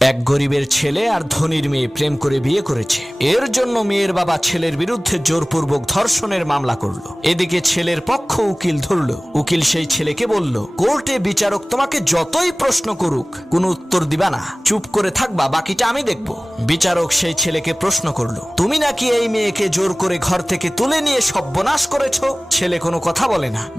এক গরিবের ছেলে আর ধনীর মেয়ে প্রেম করে বিয়ে করেছে। এর জন্য মেয়ের বাবা ছেলের বিরুদ্ধে জোরপূর্বক ধর্ষণের মামলা করল। এদিকে ছেলের পক্ষ উকিল ধরলো। উকিল সেই ছেলেকে বলল, কোর্টে বিচারক তোমাকে যতই প্রশ্ন করুক, কোনো উত্তর দিবা না। চুপ করে থাকবা, বাকিটা আমি দেখব। বিচারক সেই ছেলেকে প্রশ্ন করল, তুমি নাকি এই মেয়েকে জোর করে ঘর থেকে তুলে নিয়ে সর্বনাশ করেছ? ছেলে কোনো কথা বলে না।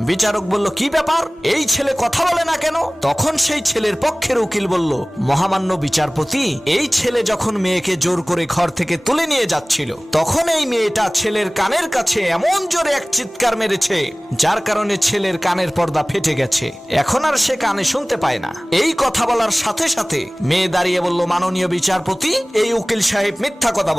বিচারক বলল, কি ব্যাপার? এই ছেলে কথা বলে না কেন? তখন সেই ছেলের পক্ষের উকিল বলল, মহামান্য বিচারপতি এই ছেলে যখন মেয়েকে জোর করে ঘর থেকে তুলে নিয়ে যাচ্ছিল, তখন এই মেয়েটা ছেলের কানের কাছে এমন জোরে এক চিৎকার মেরেছে, যার কারণে ছেলের কানের পর্দা ফেটে গেছে। এখন আর সে কানে শুনতে পায় না। এই কথা বলার সাথে সাথে মেয়ে দাঁড়িয়ে বলল, মাননীয় বিচারপতি, এই উকিল সাহেব মিথ্যা কথা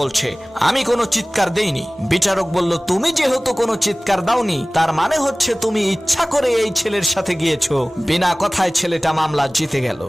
বলছে। আমি কোনো চিৎকার দেইনি। বিচারক বলল, তুমি যেহেতু কোনো চিৎকার দাওনি, তার মানে হচ্ছে তুমি ইচ্ছা করে এই ছেলের সাথে গিয়েছো। বিনা কথায় ছেলেটা মামলা জিতে গেল।